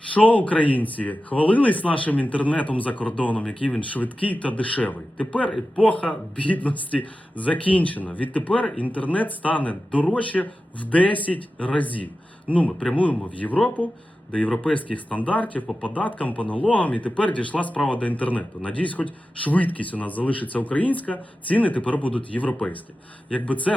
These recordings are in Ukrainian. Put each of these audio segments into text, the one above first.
Що українці хвалились нашим інтернетом за кордоном, який він швидкий та дешевий. Тепер епоха бідності закінчена. Відтепер інтернет стане дорожче в 10 разів. Ну, ми прямуємо в Європу до європейських стандартів по податкам, по налогам, і тепер дійшла справа до інтернету. Надіюсь, хоч швидкість у нас залишиться українська, ціни тепер будуть європейські. Якби це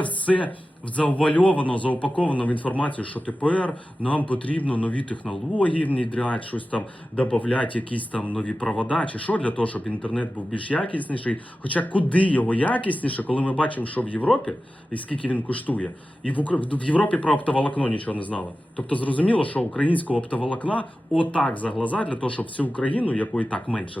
все заувальовано, заупаковано в інформацію, що тепер нам потрібно нові технології внідряти, щось там додати, якісь там нові провода, чи що для того, щоб інтернет був більш якісніший. Хоча куди його якісніше, коли ми бачимо, що в Європі і скільки він коштує, і в Укра- в Європі про оптоволокно нічого не знали. Тобто зрозуміло, що українського оптоволокна отак за глаза для того, щоб всю Україну, якої так менше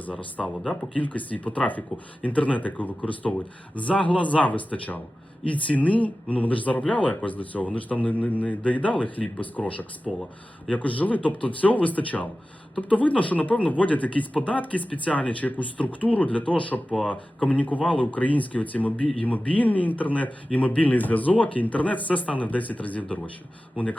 зараз стало, да, по кількості і по трафіку інтернету, який використовують, за глаза вистачало. І ціни, ну вони ж заробляли якось до цього, вони ж там не, не, не доїдали хліб без крошок з пола, якось жили, тобто всього вистачало. Тобто видно, що напевно вводять якісь податки спеціальні чи якусь структуру для того, щоб е, комунікували українські оці мобі... і мобільний інтернет, і мобільний зв'язок, і інтернет все стане в 10 разів дорожче. Він як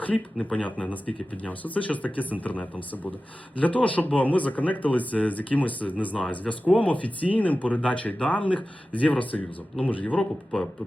хліб, непонятно наскільки піднявся. Це щось таке з інтернетом все буде. Для того, щоб е, ми законектилися з якимось, не знаю, зв'язком офіційним, передачею даних з Євросоюзом. Ну ми ж Європу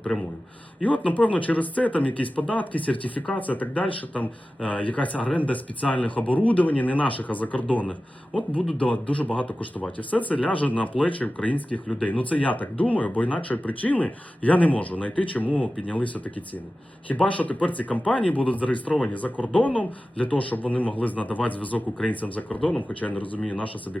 прямуємо. І от, напевно, через це там якісь податки, сертифікація, так далі, там е, якась оренда спеціальних оборудовань, не наших, а закордонних, от будуть дуже багато коштувати. І все це ляже на плечі українських людей. Ну це я так думаю, бо інакшої причини я не можу знайти, чому піднялися такі ціни. Хіба що тепер ці компанії будуть зареєстровані за кордоном для того, щоб вони могли надавати зв'язок українцям за кордоном, хоча я не розумію, на що собі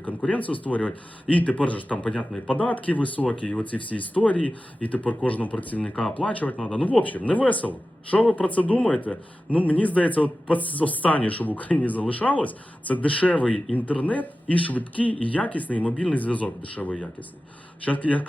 конкуренцію створювати. І тепер же ж там, понятно, і податки високі, і оці всі історії, і тепер кожного працівника оплачувати треба. Ну, в общем, не весело. Що ви про це думаєте? Ну, мені здається, от останнє, що в Україні залишалось, це дешевий інтернет і швидкий, і якісний мобільний зв'язок. Дешевий і якісний.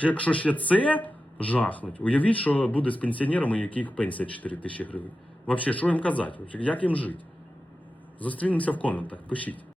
Якщо ще це жахнуть, уявіть, що буде з пенсіонерами, яких пенсія 4 тисячі гривень. Взагалі, що їм казати? Як їм жити? Зустрінемося в коментах, пишіть.